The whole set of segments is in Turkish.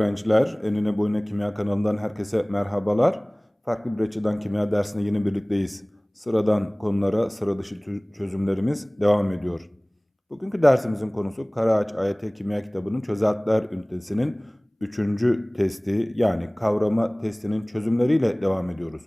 Öğrenciler, Enine Boyuna Kimya kanalından herkese merhabalar. Farklı bir açıdan kimya dersinde yine birlikteyiz. Sıradan konulara sıra dışı çözümlerimiz devam ediyor. Bugünkü dersimizin konusu Karaağaç AYT Kimya kitabının çözeltiler ünitesinin 3. testi yani kavrama testinin çözümleriyle devam ediyoruz.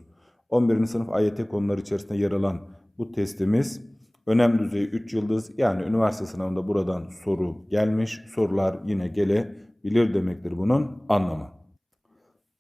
11. sınıf AYT konuları içerisinde yer alan bu testimiz önem düzeyi 3 yıldız yani üniversite sınavında buradan soru gelmiş. Sorular yine gelebilir demektir bunun anlamı.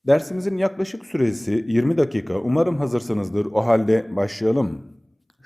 Dersimizin yaklaşık süresi 20 dakika. Umarım hazırsınızdır. O halde başlayalım.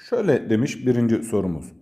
Şöyle demiş birinci sorumuz.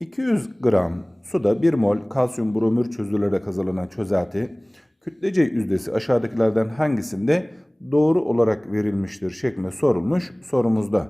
200 gram suda 1 mol kalsiyum bromür çözülerek hazırlanan çözelti kütlece yüzdesi aşağıdakilerden hangisinde doğru olarak verilmiştir şeklinde sorulmuş sorumuzda.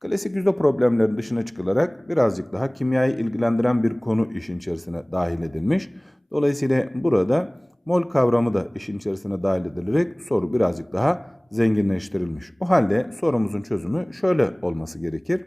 Klasik yüzde problemlerin dışına çıkılarak birazcık daha kimyayı ilgilendiren bir konu işin içerisine dahil edilmiş. Dolayısıyla burada mol kavramı da işin içerisine dahil edilerek soru birazcık daha zenginleştirilmiş. O halde sorumuzun çözümü şöyle olması gerekir.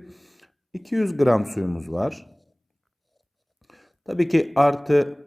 200 gram suyumuz var. Tabii ki artı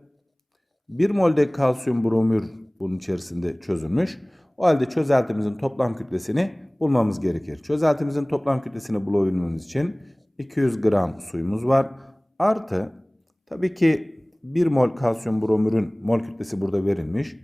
1 molde kalsiyum bromür bunun içerisinde çözülmüş. O halde çözeltimizin toplam kütlesini bulmamız gerekir. Çözeltimizin toplam kütlesini bulabilmemiz için 200 gram suyumuz var. Artı tabii ki 1 mol kalsiyum bromürün mol kütlesi burada verilmiş.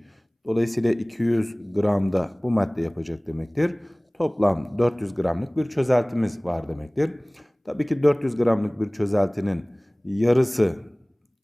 Dolayısıyla 200 gramda bu madde yapacak demektir. Toplam 400 gramlık bir çözeltimiz var demektir. Tabii ki 400 gramlık bir çözeltinin yarısı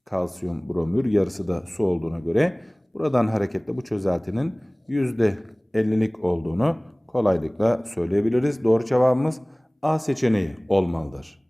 kalsiyum bromür, yarısı da su olduğuna göre buradan hareketle bu çözeltinin %50'lik olduğunu kolaylıkla söyleyebiliriz. Doğru cevabımız A seçeneği olmalıdır.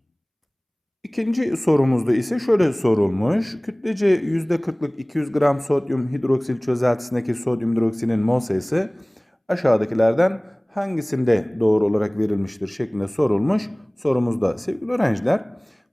İkinci sorumuzda ise şöyle sorulmuş. Kütlece %40'lık 200 gram sodyum hidroksil çözeltisindeki sodyum hidroksinin mol sayısı aşağıdakilerden hangisinde doğru olarak verilmiştir şeklinde sorulmuş sorumuzda. Sevgili öğrenciler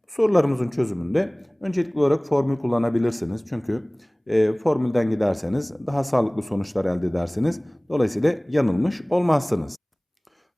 sorularımızın çözümünde öncelikli olarak formül kullanabilirsiniz. Çünkü e, formülden giderseniz daha sağlıklı sonuçlar elde edersiniz. Dolayısıyla yanılmış olmazsınız.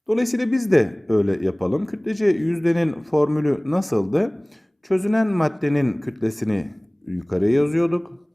Dolayısıyla biz de öyle yapalım. Kütlece yüzdenin formülü nasıldı? Çözünen maddenin kütlesini yukarıya yazıyorduk.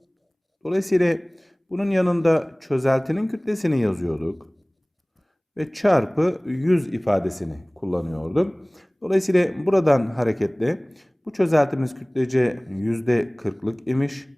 Dolayısıyla bunun yanında çözeltinin kütlesini yazıyorduk. Ve çarpı 100 ifadesini kullanıyorduk. Dolayısıyla buradan hareketle bu çözeltimiz kütlece %40'lık imiş.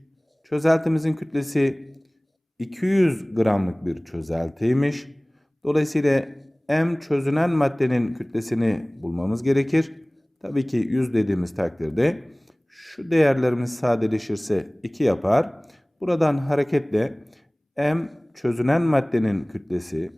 Çözeltimizin kütlesi 200 gramlık bir çözeltiymiş. Dolayısıyla M çözünen maddenin kütlesini bulmamız gerekir. Tabii ki 100 dediğimiz takdirde şu değerlerimiz sadeleşirse 2 yapar. Buradan hareketle M çözünen maddenin kütlesi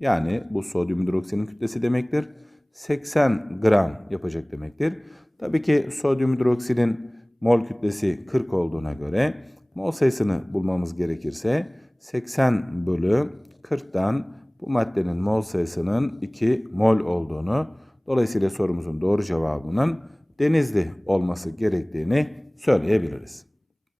yani bu sodyum hidroksinin kütlesi demektir. 80 gram yapacak demektir. Tabii ki sodyum hidroksinin mol kütlesi 40 olduğuna göre mol sayısını bulmamız gerekirse 80 bölü 40'tan bu maddenin mol sayısının 2 mol olduğunu dolayısıyla sorumuzun doğru cevabının denizli olması gerektiğini söyleyebiliriz.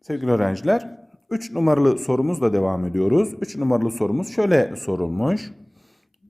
Sevgili öğrenciler 3 numaralı sorumuzla devam ediyoruz. 3 numaralı sorumuz şöyle sorulmuş.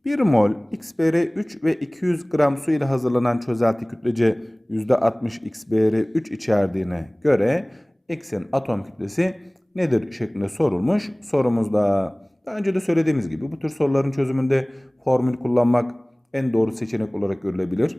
1 mol XBR3 ve 200 gram su ile hazırlanan çözelti kütlece %60 XBR3 içerdiğine göre X'in atom kütlesi nedir şeklinde sorulmuş. Sorumuzda daha önce de söylediğimiz gibi bu tür soruların çözümünde formül kullanmak en doğru seçenek olarak görülebilir.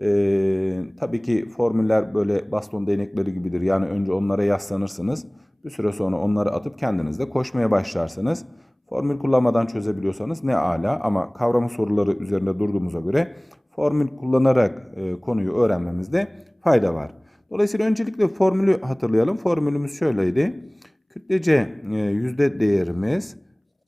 Ee, tabii ki formüller böyle baston değnekleri gibidir. Yani önce onlara yaslanırsınız. Bir süre sonra onları atıp kendiniz de koşmaya başlarsınız. Formül kullanmadan çözebiliyorsanız ne ala ama kavrama soruları üzerinde durduğumuza göre formül kullanarak e, konuyu öğrenmemizde fayda var. Dolayısıyla öncelikle formülü hatırlayalım. Formülümüz şöyleydi. Kütlece e, yüzde değerimiz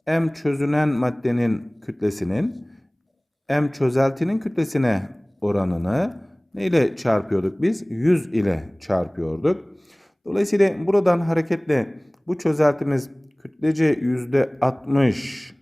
M çözünen maddenin kütlesinin M çözeltinin kütlesine oranını ne ile çarpıyorduk biz? 100 ile çarpıyorduk. Dolayısıyla buradan hareketle bu çözeltimiz kütlece %60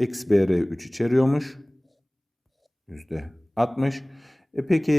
XBR3 içeriyormuş. %60. E peki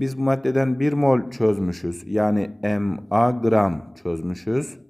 biz bu maddeden 1 mol çözmüşüz. Yani MA gram çözmüşüz.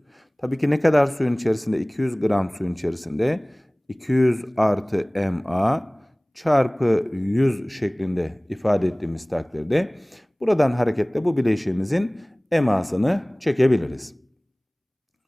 Tabii ki ne kadar suyun içerisinde? 200 gram suyun içerisinde. 200 artı MA çarpı 100 şeklinde ifade ettiğimiz takdirde buradan hareketle bu bileşiğimizin emasını çekebiliriz.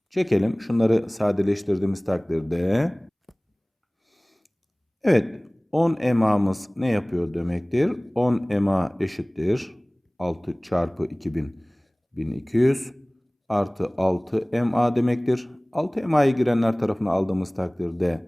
Çekelim. Şunları sadeleştirdiğimiz takdirde. Evet 10 emamız ne yapıyor demektir? 10 ema eşittir. 6 çarpı 2000 1200 artı 6 ema demektir. 6 ema'yı girenler tarafına aldığımız takdirde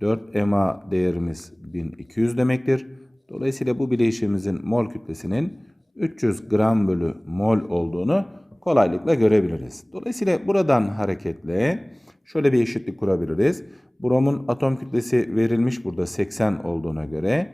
4 ema değerimiz 1200 demektir. Dolayısıyla bu bileşiğimizin mol kütlesinin 300 gram bölü mol olduğunu kolaylıkla görebiliriz. Dolayısıyla buradan hareketle şöyle bir eşitlik kurabiliriz. Bromun atom kütlesi verilmiş burada 80 olduğuna göre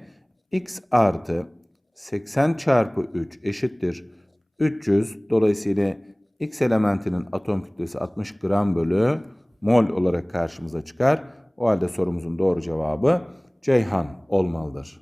x artı 80 çarpı 3 eşittir 300. Dolayısıyla x elementinin atom kütlesi 60 gram bölü mol olarak karşımıza çıkar. O halde sorumuzun doğru cevabı Ceyhan olmalıdır.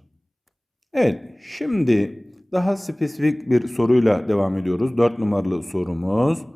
Evet, şimdi daha spesifik bir soruyla devam ediyoruz. 4 numaralı sorumuz.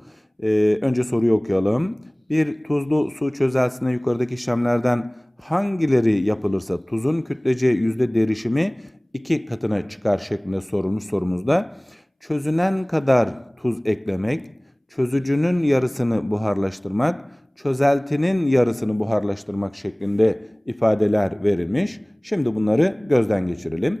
Ee, önce soruyu okuyalım. Bir tuzlu su çözeltisine yukarıdaki işlemlerden hangileri yapılırsa tuzun kütlece yüzde derişimi iki katına çıkar şeklinde sorulmuş sorumuzda. Çözünen kadar tuz eklemek, çözücünün yarısını buharlaştırmak, çözeltinin yarısını buharlaştırmak şeklinde ifadeler verilmiş. Şimdi bunları gözden geçirelim.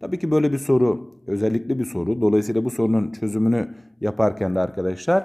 Tabii ki böyle bir soru özellikle bir soru. Dolayısıyla bu sorunun çözümünü yaparken de arkadaşlar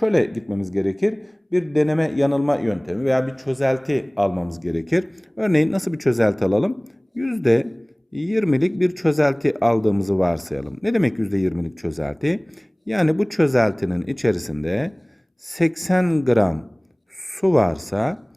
şöyle gitmemiz gerekir. Bir deneme yanılma yöntemi veya bir çözelti almamız gerekir. Örneğin nasıl bir çözelti alalım? %20'lik bir çözelti aldığımızı varsayalım. Ne demek %20'lik çözelti? Yani bu çözeltinin içerisinde 80 gram su varsa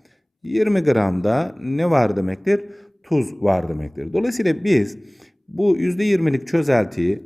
20 gram da ne var demektir? Tuz var demektir. Dolayısıyla biz bu %20'lik çözeltiyi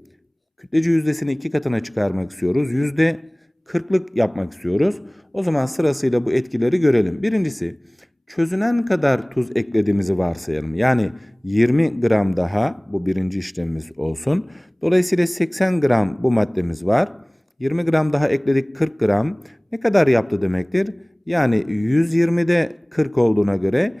kütlece yüzdesini iki katına çıkarmak istiyoruz. %40'lık yapmak istiyoruz. O zaman sırasıyla bu etkileri görelim. Birincisi çözünen kadar tuz eklediğimizi varsayalım. Yani 20 gram daha bu birinci işlemimiz olsun. Dolayısıyla 80 gram bu maddemiz var. 20 gram daha ekledik 40 gram. Ne kadar yaptı demektir? Yani 120'de 40 olduğuna göre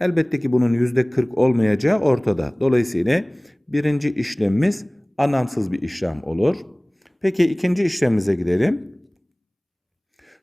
elbette ki bunun %40 olmayacağı ortada. Dolayısıyla birinci işlemimiz anlamsız bir işlem olur. Peki ikinci işlemimize gidelim.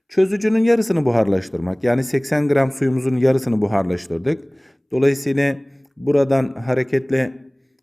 Çözücünün yarısını buharlaştırmak. Yani 80 gram suyumuzun yarısını buharlaştırdık. Dolayısıyla buradan hareketle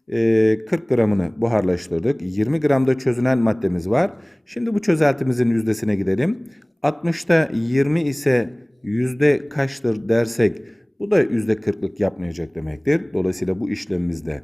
40 gramını buharlaştırdık. 20 gramda çözünen maddemiz var. Şimdi bu çözeltimizin yüzdesine gidelim. 60'ta 20 ise yüzde kaçtır dersek bu da yüzde 40'lık yapmayacak demektir. Dolayısıyla bu işlemimizde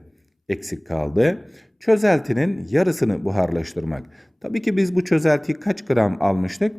eksik kaldı. Çözeltinin yarısını buharlaştırmak. Tabii ki biz bu çözeltiyi kaç gram almıştık?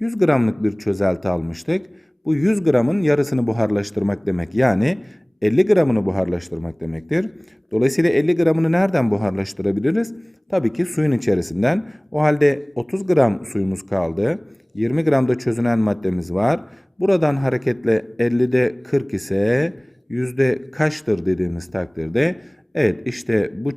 100 gramlık bir çözelti almıştık. Bu 100 gramın yarısını buharlaştırmak demek. Yani 50 gramını buharlaştırmak demektir. Dolayısıyla 50 gramını nereden buharlaştırabiliriz? Tabii ki suyun içerisinden. O halde 30 gram suyumuz kaldı. 20 gramda çözünen maddemiz var. Buradan hareketle 50'de 40 ise yüzde kaçtır dediğimiz takdirde evet işte bu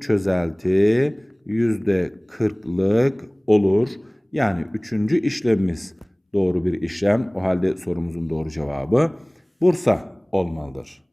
çözelti yüzde 40'lık olur. Yani üçüncü işlemimiz doğru bir işlem. O halde sorumuzun doğru cevabı Bursa olmalıdır.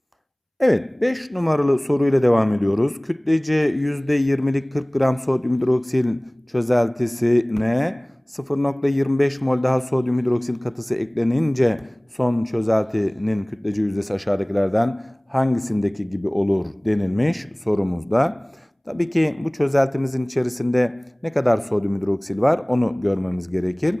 Evet 5 numaralı soruyla devam ediyoruz. Kütlece %20'lik 40 gram sodyum hidroksil çözeltisine 0.25 mol daha sodyum hidroksil katısı eklenince son çözeltinin kütlece yüzdesi aşağıdakilerden hangisindeki gibi olur denilmiş sorumuzda. Tabii ki bu çözeltimizin içerisinde ne kadar sodyum hidroksil var onu görmemiz gerekir.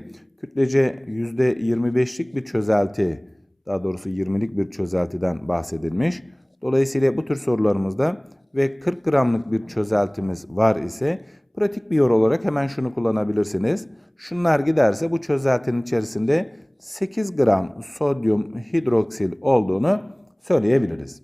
Kütlece %25'lik bir çözelti, daha doğrusu 20'lik bir çözeltiden bahsedilmiş. Dolayısıyla bu tür sorularımızda ve 40 gramlık bir çözeltimiz var ise pratik bir yol olarak hemen şunu kullanabilirsiniz. Şunlar giderse bu çözeltinin içerisinde 8 gram sodyum hidroksil olduğunu söyleyebiliriz.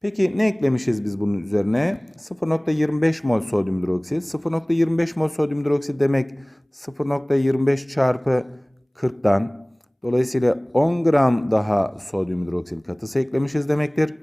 Peki ne eklemişiz biz bunun üzerine? 0.25 mol sodyum hidroksit. 0.25 mol sodyum hidroksit demek 0.25 çarpı 40'dan. Dolayısıyla 10 gram daha sodyum hidroksil katısı eklemişiz demektir.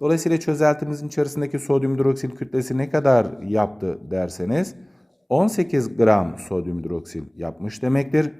Dolayısıyla çözeltimizin içerisindeki sodyum hidroksil kütlesi ne kadar yaptı derseniz 18 gram sodyum hidroksil yapmış demektir.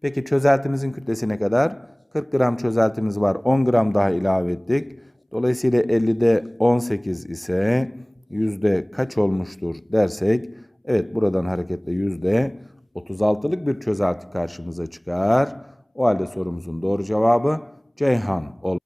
Peki çözeltimizin kütlesi ne kadar? 40 gram çözeltimiz var. 10 gram daha ilave ettik. Dolayısıyla 50'de 18 ise yüzde kaç olmuştur dersek evet buradan hareketle yüzde 36'lık bir çözelti karşımıza çıkar. O halde sorumuzun doğru cevabı Ceyhan ol.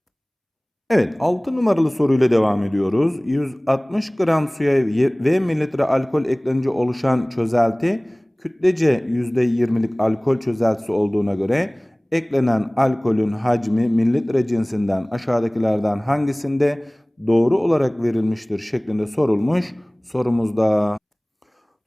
Evet 6 numaralı soruyla devam ediyoruz. 160 gram suya ve mililitre alkol eklenince oluşan çözelti kütlece %20'lik alkol çözeltisi olduğuna göre eklenen alkolün hacmi mililitre cinsinden aşağıdakilerden hangisinde doğru olarak verilmiştir şeklinde sorulmuş sorumuzda.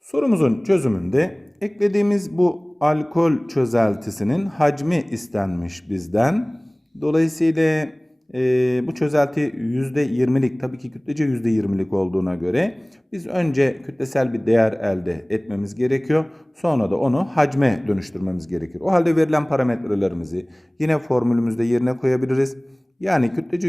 Sorumuzun çözümünde eklediğimiz bu alkol çözeltisinin hacmi istenmiş bizden. Dolayısıyla e, bu çözelti %20'lik tabii ki kütlece %20'lik olduğuna göre biz önce kütlesel bir değer elde etmemiz gerekiyor. Sonra da onu hacme dönüştürmemiz gerekir. O halde verilen parametrelerimizi yine formülümüzde yerine koyabiliriz. Yani kütlece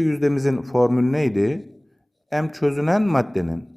yüzdemizin formülü neydi? M çözünen maddenin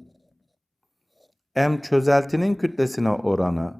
M çözeltinin kütlesine oranı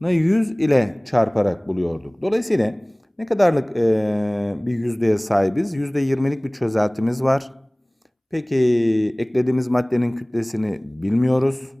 100 ile çarparak buluyorduk. Dolayısıyla ne kadarlık eee, bir yüzdeye sahibiz? %20'lik bir çözeltimiz var. Peki eklediğimiz maddenin kütlesini bilmiyoruz.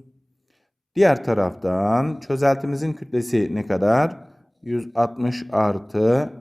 Diğer taraftan çözeltimizin kütlesi ne kadar? 160 artı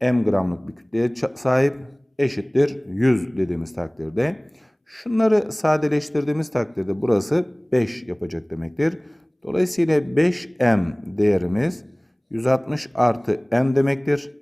m gramlık bir kütleye sahip eşittir 100 dediğimiz takdirde. Şunları sadeleştirdiğimiz takdirde burası 5 yapacak demektir. Dolayısıyla 5m değerimiz 160 artı m demektir.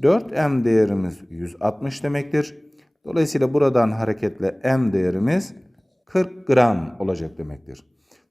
4m değerimiz 160 demektir. Dolayısıyla buradan hareketle m değerimiz 40 gram olacak demektir.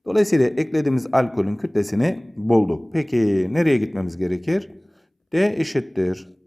Dolayısıyla eklediğimiz alkolün kütlesini bulduk. Peki nereye gitmemiz gerekir? D eşittir.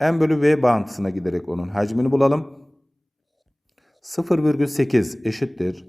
M bölü V bağıntısına giderek onun hacmini bulalım. 0,8 eşittir.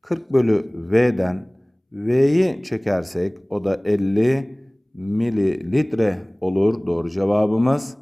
40 bölü V'den V'yi çekersek o da 50 mililitre olur. Doğru cevabımız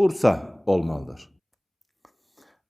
Bursa olmalıdır.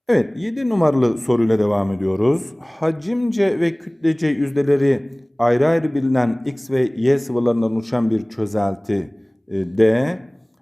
Evet 7 numaralı soruyla devam ediyoruz. Hacimce ve kütlece yüzdeleri ayrı ayrı bilinen X ve Y sıvılarından oluşan bir çözelti e, D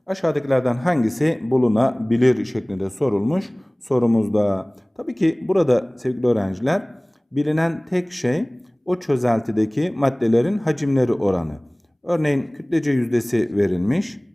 aşağıdakilerden hangisi bulunabilir şeklinde sorulmuş sorumuzda. Tabii ki burada sevgili öğrenciler bilinen tek şey o çözeltideki maddelerin hacimleri oranı. Örneğin kütlece yüzdesi verilmiş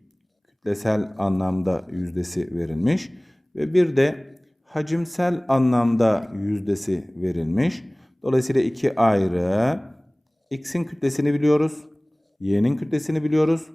kütlesel anlamda yüzdesi verilmiş ve bir de hacimsel anlamda yüzdesi verilmiş. Dolayısıyla iki ayrı x'in kütlesini biliyoruz, y'nin kütlesini biliyoruz.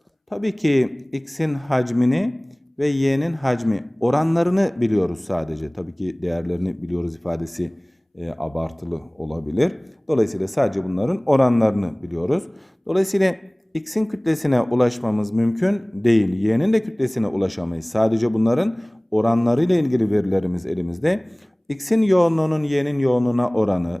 Tabii ki x'in hacmini ve y'nin hacmi oranlarını biliyoruz sadece. Tabii ki değerlerini biliyoruz ifadesi e, abartılı olabilir. Dolayısıyla sadece bunların oranlarını biliyoruz. Dolayısıyla x'in kütlesine ulaşmamız mümkün değil. Y'nin de kütlesine ulaşamayız. Sadece bunların oranlarıyla ilgili verilerimiz elimizde. X'in yoğunluğunun Y'nin yoğunluğuna oranı.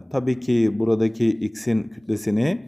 Tabii ki buradaki X'in kütlesini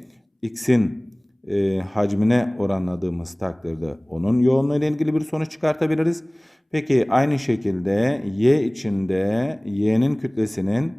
X'in e, hacmine oranladığımız takdirde onun yoğunluğuyla ilgili bir sonuç çıkartabiliriz. Peki aynı şekilde Y içinde Y'nin kütlesinin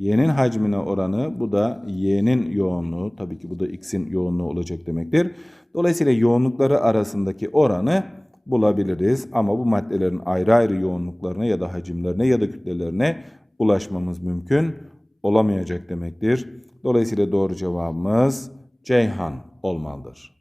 Y'nin hacmine oranı bu da Y'nin yoğunluğu. Tabii ki bu da X'in yoğunluğu olacak demektir. Dolayısıyla yoğunlukları arasındaki oranı bulabiliriz. Ama bu maddelerin ayrı ayrı yoğunluklarına ya da hacimlerine ya da kütlelerine ulaşmamız mümkün olamayacak demektir. Dolayısıyla doğru cevabımız Ceyhan olmalıdır.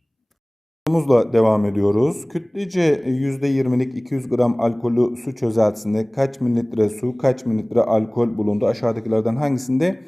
Sorumuzla devam ediyoruz. Kütlece %20'lik 200 gram alkolü su çözeltisinde kaç mililitre su, kaç mililitre alkol bulundu? Aşağıdakilerden hangisinde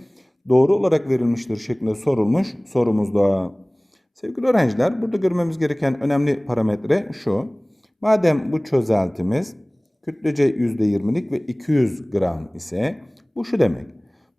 doğru olarak verilmiştir şeklinde sorulmuş sorumuzda. Sevgili öğrenciler, burada görmemiz gereken önemli parametre şu. Madem bu çözeltimiz kütlece %20'lik ve 200 gram ise bu şu demek.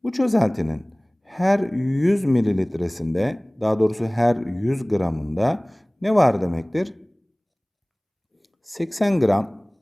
Bu çözeltinin her 100 mililitresinde, daha doğrusu her 100 gramında ne var demektir? 80 gram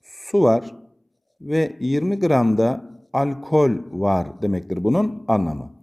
su var ve 20 gram da alkol var demektir bunun anlamı.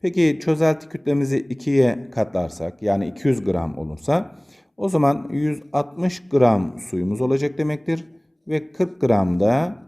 Peki çözelti kütlemizi 2'ye katlarsak yani 200 gram olursa o zaman 160 gram suyumuz olacak demektir ve 40 gram da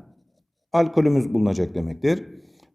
alkolümüz bulunacak demektir.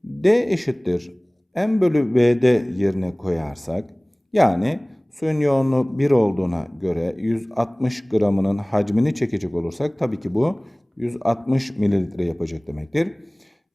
D eşittir M bölü V'de yerine koyarsak yani suyun yoğunluğu 1 olduğuna göre 160 gramının hacmini çekecek olursak tabii ki bu 160 mililitre yapacak demektir.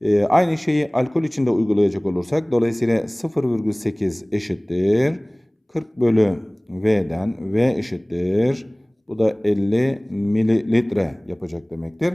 Ee, aynı şeyi alkol için de uygulayacak olursak dolayısıyla 0,8 eşittir 40 bölü V'den V eşittir. Bu da 50 mililitre yapacak demektir.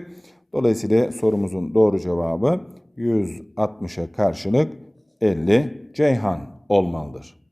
Dolayısıyla sorumuzun doğru cevabı 160'a karşılık 50 Ceyhan olmalıdır.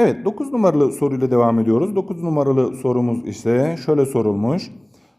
Evet 9 numaralı soruyla devam ediyoruz. 9 numaralı sorumuz ise şöyle sorulmuş.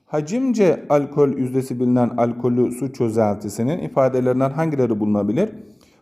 Hacimce alkol yüzdesi bilinen alkollü su çözeltisinin ifadelerinden hangileri bulunabilir?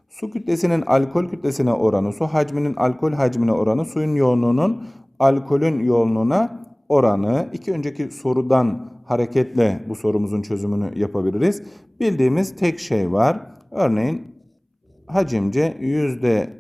Su kütlesinin alkol kütlesine oranı, su hacminin alkol hacmine oranı, suyun yoğunluğunun alkolün yoğunluğuna oranı. İki önceki sorudan hareketle bu sorumuzun çözümünü yapabiliriz. Bildiğimiz tek şey var. Örneğin hacimce yüzde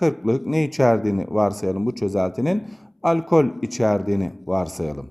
40'lık ne içerdiğini varsayalım bu çözeltinin. Alkol içerdiğini varsayalım.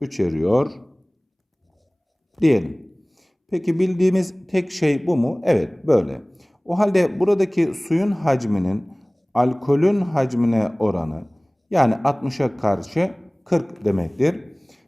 İçeriyor diyelim. Peki bildiğimiz tek şey bu mu? Evet böyle. O halde buradaki suyun hacminin alkolün hacmine oranı yani 60'a karşı 40 demektir.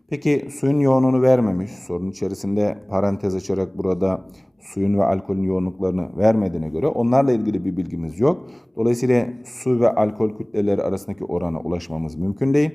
Peki suyun yoğunluğunu vermemiş. Sorun içerisinde parantez açarak burada suyun ve alkolün yoğunluklarını vermediğine göre onlarla ilgili bir bilgimiz yok. Dolayısıyla su ve alkol kütleleri arasındaki orana ulaşmamız mümkün değil.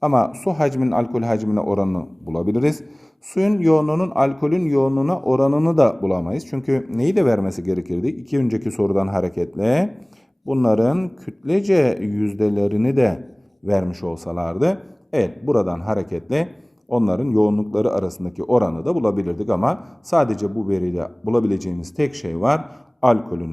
Ama su hacminin alkol hacmine oranını bulabiliriz. Suyun yoğunluğunun alkolün yoğunluğuna oranını da bulamayız. Çünkü neyi de vermesi gerekirdi? İki önceki sorudan hareketle bunların kütlece yüzdelerini de vermiş olsalardı. Evet buradan hareketle onların yoğunlukları arasındaki oranı da bulabilirdik ama sadece bu veriyle bulabileceğimiz tek şey var. Alkolün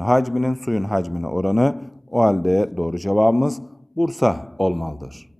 hacminin suyun hacmine oranı. O halde doğru cevabımız Bursa olmalıdır.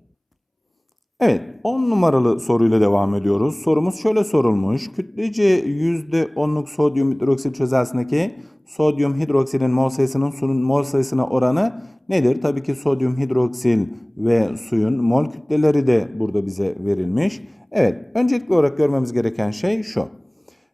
Evet 10 numaralı soruyla devam ediyoruz. Sorumuz şöyle sorulmuş. Kütlece %10'luk sodyum hidroksit çözeltisindeki sodyum hidroksilin mol sayısının suyun mol sayısına oranı nedir? Tabii ki sodyum hidroksil ve suyun mol kütleleri de burada bize verilmiş. Evet öncelikli olarak görmemiz gereken şey şu.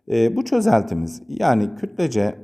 E, bu çözeltimiz yani kütlece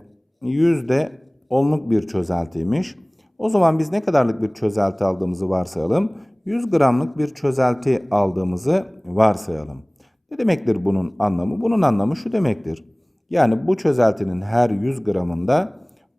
%10'luk bir çözeltiymiş. O zaman biz ne kadarlık bir çözelti aldığımızı varsayalım. 100 gramlık bir çözelti aldığımızı varsayalım. Ne demektir bunun anlamı? Bunun anlamı şu demektir. Yani bu çözeltinin her 100 gramında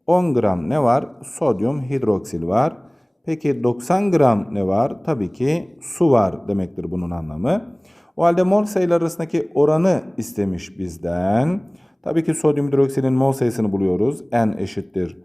10 gram ne var? Sodyum hidroksil var. Peki 90 gram ne var? Tabii ki su var demektir bunun anlamı. O halde mol sayılar arasındaki oranı istemiş bizden. Tabii ki sodyum hidroksilin mol sayısını buluyoruz. N eşittir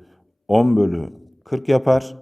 10 bölü 40 yapar.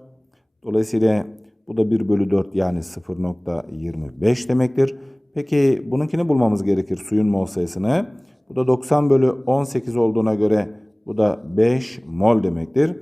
Dolayısıyla bu da 1 bölü 4 yani 0.25 demektir. Peki bununkini bulmamız gerekir suyun mol sayısını. Bu da 90 bölü 18 olduğuna göre bu da 5 mol demektir.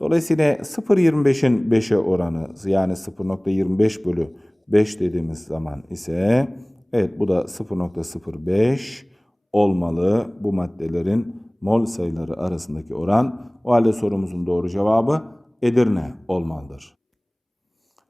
Dolayısıyla 0.25'in 5'e oranı yani 0.25 bölü 5 dediğimiz zaman ise evet bu da 0.05 olmalı bu maddelerin mol sayıları arasındaki oran. O halde sorumuzun doğru cevabı Edirne olmalıdır.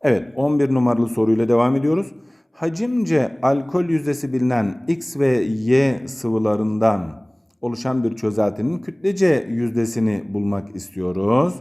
Evet 11 numaralı soruyla devam ediyoruz. Hacimce alkol yüzdesi bilinen X ve Y sıvılarından oluşan bir çözeltinin kütlece yüzdesini bulmak istiyoruz.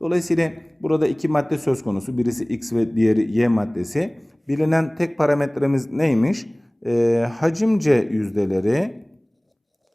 Dolayısıyla burada iki madde söz konusu. Birisi X ve diğeri Y maddesi. Bilinen tek parametremiz neymiş? Ee, hacimce yüzdeleri.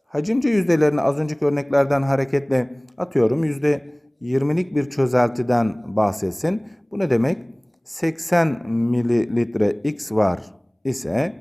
Hacimce yüzdelerini az önceki örneklerden hareketle atıyorum. %20'lik bir çözeltiden bahsetsin. Bu ne demek? 80 mililitre X var ise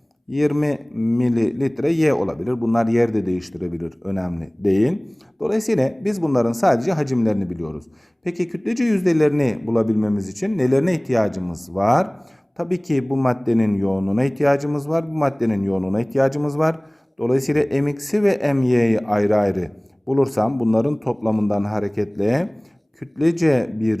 20 mililitre Y olabilir. Bunlar yer de değiştirebilir. Önemli değil. Dolayısıyla biz bunların sadece hacimlerini biliyoruz. Peki kütlece yüzdelerini bulabilmemiz için nelerine ihtiyacımız var? Tabii ki bu maddenin yoğunluğuna ihtiyacımız var. Bu maddenin yoğunluğuna ihtiyacımız var. Dolayısıyla MX'i ve MY'yi ayrı ayrı bulursam bunların toplamından hareketle kütlece bir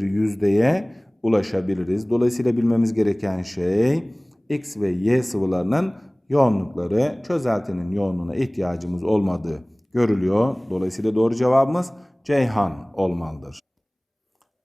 yüzdeye ulaşabiliriz. Dolayısıyla bilmemiz gereken şey X ve Y sıvılarının yoğunlukları çözeltinin yoğunluğuna ihtiyacımız olmadığı görülüyor. Dolayısıyla doğru cevabımız Ceyhan olmalıdır.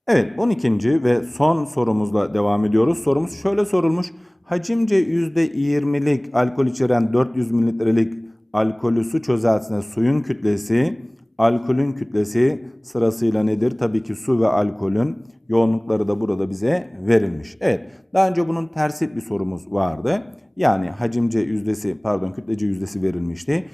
Evet 12. ve son sorumuzla devam ediyoruz. Sorumuz şöyle sorulmuş. Hacimce %20'lik alkol içeren 400 mililitrelik alkolü su çözeltisine suyun kütlesi Alkolün kütlesi sırasıyla nedir? Tabii ki su ve alkolün yoğunlukları da burada bize verilmiş. Evet daha önce bunun tersi bir sorumuz vardı. Yani hacimce yüzdesi pardon kütlece yüzdesi verilmişti.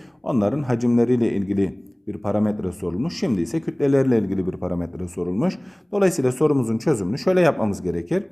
Onların hacimleriyle ilgili bir parametre sorulmuş. Şimdi ise kütleleriyle ilgili bir parametre sorulmuş. Dolayısıyla sorumuzun çözümünü şöyle yapmamız gerekir.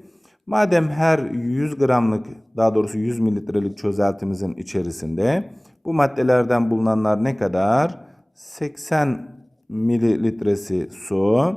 Madem her 100 gramlık daha doğrusu 100 mililitrelik çözeltimizin içerisinde bu maddelerden bulunanlar ne kadar? 80 mililitresi su,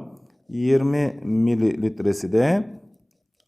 20 mililitresi de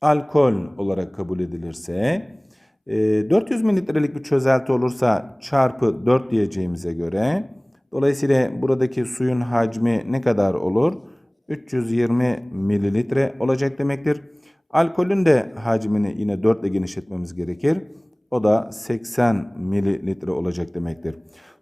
alkol olarak kabul edilirse e, 400 mililitrelik bir çözelti olursa çarpı 4 diyeceğimize göre dolayısıyla buradaki suyun hacmi ne kadar olur? 320 mililitre olacak demektir. Alkolün de hacmini yine 4 ile genişletmemiz gerekir. O da 80 mililitre olacak demektir.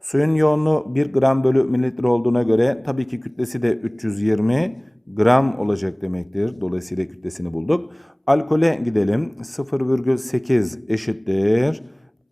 Suyun yoğunluğu 1 gram bölü mililitre olduğuna göre tabii ki kütlesi de 320 gram olacak demektir. Dolayısıyla kütlesini bulduk. Alkole gidelim. 0,8 eşittir.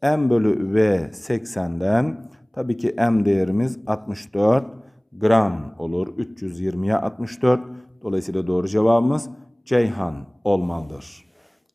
M bölü V 80'den tabii ki M değerimiz 64 gram olur. 320'ye 64. Dolayısıyla doğru cevabımız Ceyhan olmalıdır.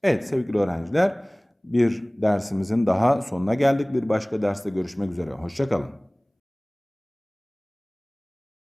Evet sevgili öğrenciler bir dersimizin daha sonuna geldik. Bir başka derste görüşmek üzere. Hoşçakalın.